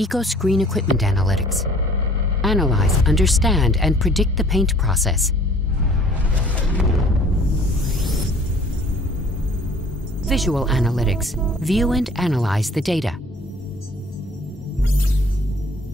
EcoScreen Equipment Analytics. Analyze, understand, and predict the paint process. Visual Analytics. View and analyze the data.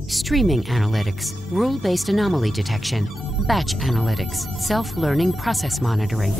Streaming Analytics. Rule-based anomaly detection. Batch Analytics. Self-learning process monitoring.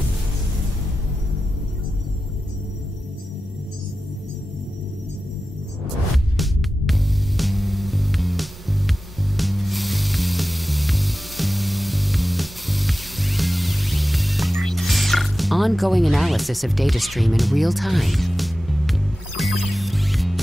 Ongoing analysis of data stream in real time.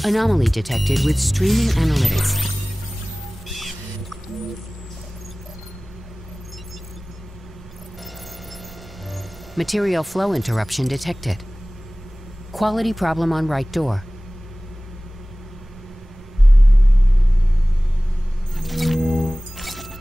Anomaly detected with streaming analytics. Material flow interruption detected. Quality problem on right door.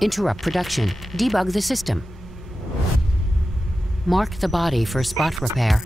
Interrupt production. Debug the system. Mark the body for spot repair.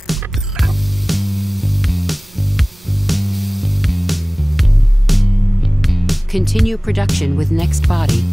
Continue production with next body.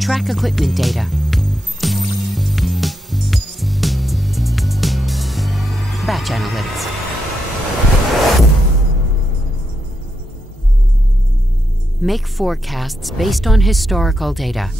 Track equipment data. Batch analytics. Make forecasts based on historical data.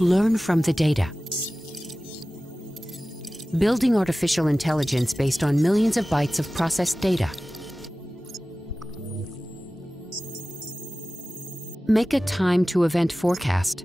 Learn from the data. Building artificial intelligence based on millions of bytes of processed data. Make a time to event forecast.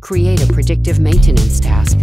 Create a predictive maintenance task.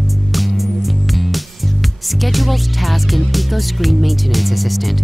Scheduled task in EcoScreen Maintenance Assistant.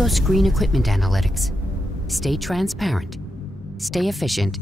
EcoScreen Equipment Analytics. Stay transparent, stay efficient,